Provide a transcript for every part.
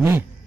Amen.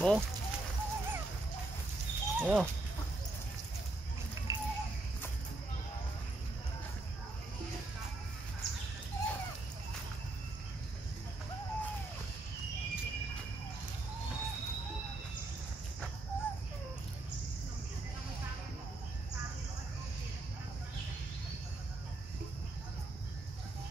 More. More.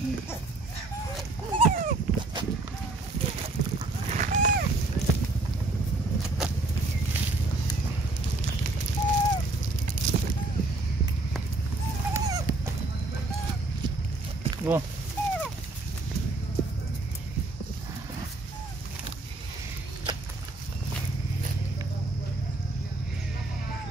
Mm.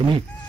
to me.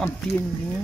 Ăn tiền nhé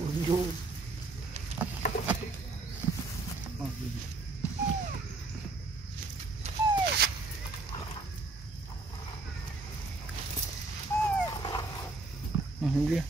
Ôi dồi. Ờ, gì vậy? Ừ, không biết.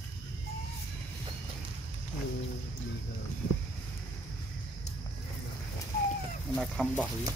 Nó khăm bảo ý.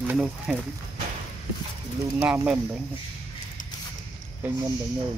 Nó nô hè đi. Lưu lưu nam em đánh anh em đánh nhau.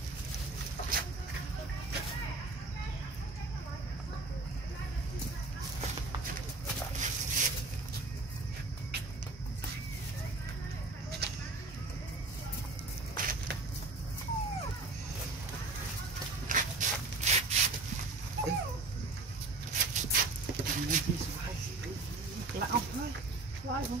Lại không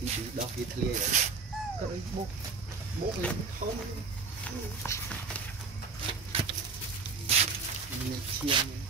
thì bị đọc cái thlia bột không. Mình chiên